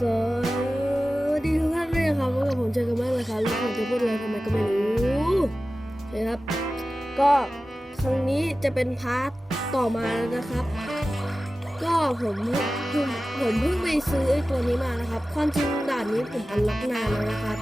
สวัสดีทุกท่านด้วยนะครับพบกับผมเจอกันมากเลยครับแล้วผมจะพูดอะไรทำไมก็ไม่รู้นะครับ ก็ครั้งนี้จะเป็นพาร์ทต่อมาแล้วนะครับ ก็ผมเพิ่งผมเพิ่งไปซื้อไอ้ตัวนี้มานะครับความจริงด่านนี้ผมอันล็อกนานแล้วนะครับ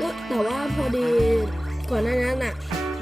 ก็แต่ว่าพอดีก่อนหน้านั้นน่ะ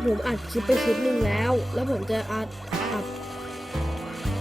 ผมอัดคลิปไปคลิปหนึ่งแล้ว แล้วผมจะอัดอัด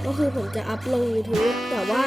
ก็คือผมจะอัพลง YouTube แต่ว่า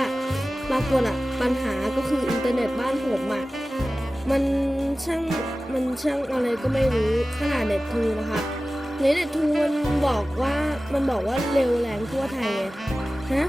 ปรากฏอะปัญหาก็คืออินเทอร์เน็ตบ้านผมอะมันช่างมันช่างอะไรก็ไม่รู้ขนาดเน็ตทูนะครับในเน็ตทูมันบอกว่ามันบอกว่าเร็วแรงทั่วไทยไงฮะ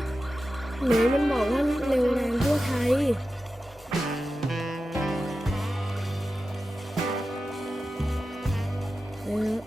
ไหนมันบอกว่าเร็วแรงทั่วไทยนะ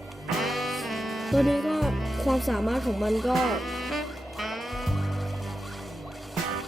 ตัวนี้ก็ความสามารถของมันก็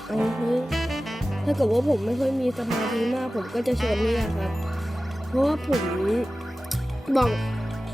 เอ้ยถ้าเกิดว่าผมไม่ค่อยมีสมาธิมาก ผมก็จะชวนนี่แหละครับ เพราะว่าผมบอก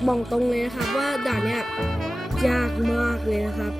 บอกตรงเลยนะครับ ว่าด่านเนี้ยยากมากเลยนะครับ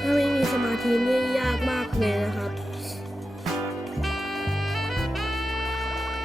ถ้าไม่มีสมาธินี่ยากมากเลยนะครับ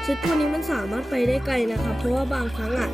ชุดตัวนี้มันสามารถไปได้ไกลนะครับ เพราะว่าบางครั้งอะ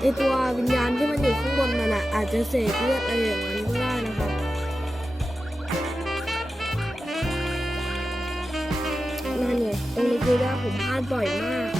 ไอตัววิญญาณที่มันอยู่ข้างบนนั่นอะอาจจะเสกเลือดอะไรอย่างนั้นก็ได้ รงตรงนี้คือว่าผมพลาดบ่อยมาก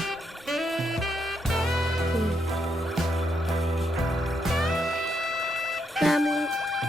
แต้ม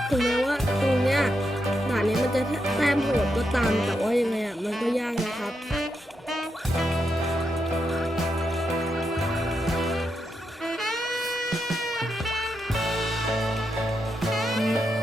ถึงแม้ว่าตรงเนี้ยด่านนี้มันจะแต้มโหดก็ตาม แต่ว่ายังไงอะมันก็ยากนะครับ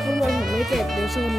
ข้างบนผมไม่เก็บเดี๋ยวชน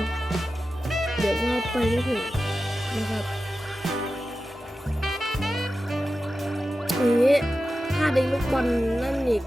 เดี๋ยวก็ไปไม่ถึงนะครับ นี้ถ้าได้ลูกบอลนั่นอีก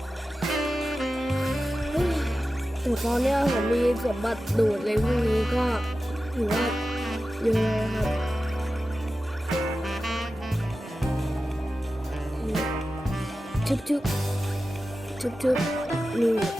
แต่ตอนนี้ผมมีสมบัติดูดเลยพวกนี้ก็ถือว่าเยอะเลยครับชุบชุบชุบชุบนี่อะ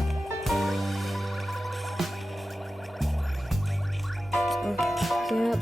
ครับ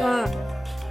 ก็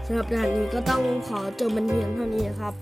สำหรับด่านนี้ก็ต้องขอจบมันเพียงเท่านี้ครับ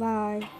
บาย